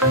Чорний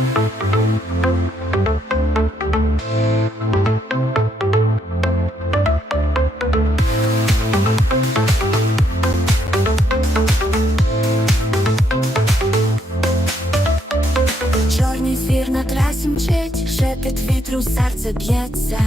звір на трасі мчить, шепіт вітру, серце б'ється.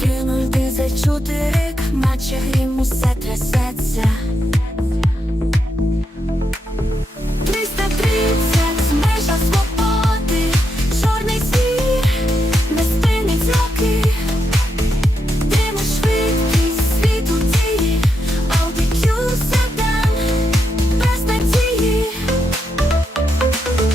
Кинув дизель чути рик, наче грім усе трясеться.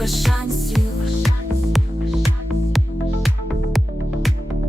без шансів.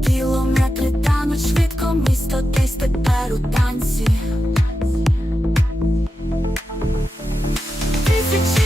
Кілометри тануть швидко місто десь тепер у танці. Тисячі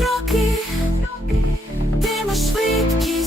строки, ти швидкі.